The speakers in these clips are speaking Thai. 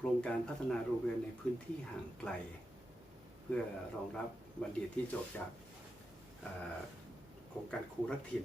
ครงการพัฒนาโรงเรียนในพื้นที่ห่างไกล เพื่อรองรับบัณฑิตที่จบจากโครงการครูรักถิ่น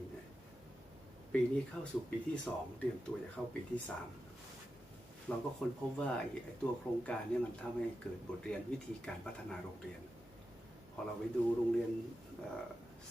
ปีนี้เข้าสู่ปีที่สองเตรียมตัวจะเข้าปีที่สามเราก็ค้นพบว่าไอ้ตัวโครงการนี่ยมันทำให้เกิดบทเรียนวิธีการพัฒนาโรงเรียน พอเราไปดูโรงเรียน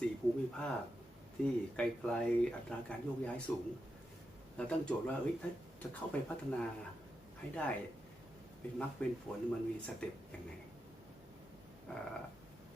สี่ภูมิภาคที่ไกลๆอัตราการโยกย้ายสูง เราตั้งโจทย์ว่าเอ้ยถ้าจะเข้าไปพัฒนาให้ได้ เป็นมรรคเป็นผลมันมีสเต็ปยังไง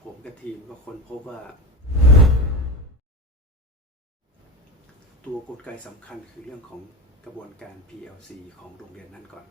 ผมกับทีมก็ค้นพบว่า ตัวกลไกสำคัญคือเรื่องของกระบวนการ PLC ของโรงเรียนนั้นก่อน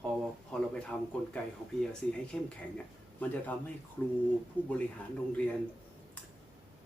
พอพอเราไปทำกลไกของ PLC ให้เข้มแข็งเนี่ยมันจะทำให้ครูผู้บริหารโรงเรียน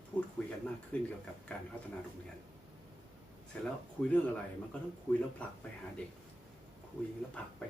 พูดคุยกันมากขึ้นเกี่ยวกับการพัฒนาโรงเรียน เสร็จแล้วคุยเรื่องอะไรมันก็ต้องคุยแล้วผลักไปหาเด็ก คุยแล้วผลักไป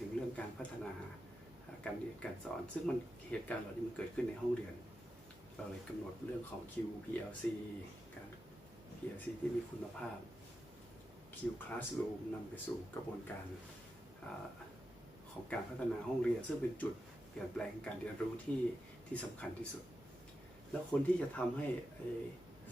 ถึงเรื่องการพัฒนาการเรียนการสอน ซึ่งมันเหตุการณ์เหล่านี้มันเกิดขึ้นในห้องเรียน เราเลยกำหนดเรื่องของ QPLC การ PLC ที่มีคุณภาพ Q Classroom นำไปสู่กระบวนการอของการพัฒนาห้องเรียน ซึ่งเป็นจุดเปลี่ยนแปลงการเรียนรู้ที่ที่สำคัญที่สุด แล้วคนที่จะทำให้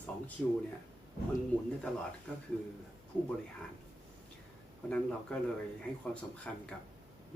สองคิวเนี่ยมันหมุนได้ตลอดก็คือผู้บริหาร เพราะนั้นเราก็เลยให้ความสำคัญกับ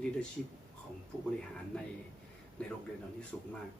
leadership ของผู้บริหารในในโรงเรียนเรานี่สูงมาก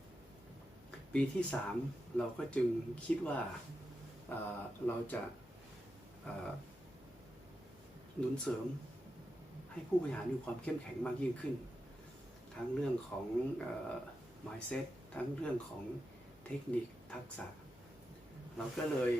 ปีที่ 3 เราก็จึงคิดว่าเอ่อเราจะหนุนเสริมให้ผู้บริหารมีความเข้มแข็งมากยิ่งขึ้น ทั้งเรื่องของอ mindset ทั้งเรื่องของเทคนิคทักษะ เราก็เลย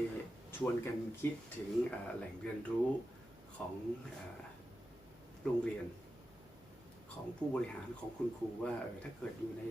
ชวนกันคิดถึงแหล่งเรียนรู้ของโรงเรียน ของผู้บริหารของคุณครูว่าเออถ้าเกิดอยู่ใน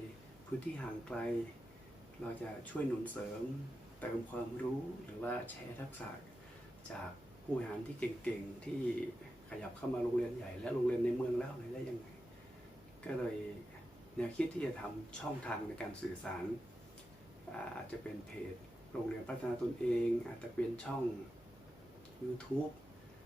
พื้นที่ห่างไกล เราจะช่วยหนุนเสริมเติมความรู้หรือว่าแชร์ทักษะจากผู้บริหารที่เก่งๆที่ขยับเข้ามาโรงเรียนใหญ่ และโรงเรียนในเมืองแล้วอะไรได้ยังไง ก็เลยแนวคิดที่จะทำช่องทางในการสื่อสารอาอาจจะเป็นเพจโรงเรียนพัฒนาตนเอง อาจจะเป็นช่อง YouTube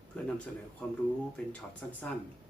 เพื่อนำเสนอความรู้เป็นช็อตสั้นๆ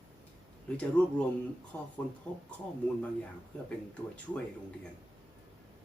หรือจะรวบรวมข้อค้นพบข้อมูลบางอย่าง เพื่อเป็นตัวช่วยโรงเรียน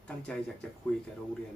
ตั้งใจอยากจะคุยกับโรงเรียน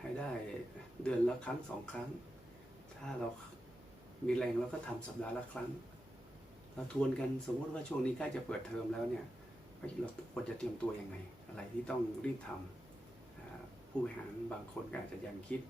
ให้ได้เดือนละครั้งสองครั้ง ถ้าเรามีแรงเราก็ทำสัปดาห์ละครั้ง เราทวนกันสมมติว่าช่วงนี้ใกล้จะเปิดเทอมแล้วเนี่ยเราควรจะเตรียมตัวยังไง อะไรที่ต้องรีบทำอ่าผู้บริหารบางคนก็อาจจะยังคิด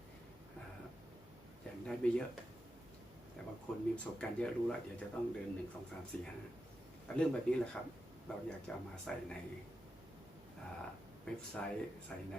ยังได้ไม่เยอะ แต่บางคนมีประสบการณ์เยอะรู้แล้วเดี๋ยวจะต้องเดินหนึ่งสองสามสี่ห้าเรื่องแบบนี้แหละครับ เราอยากจะเอามาใส่ในเว็บไซต์ใส่ใน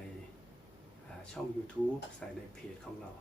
ช่อง YouTube ใส่ในเพจของเรา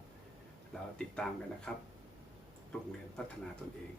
เราติดตามกันนะครับ โรงเรียนพัฒนาตนเอง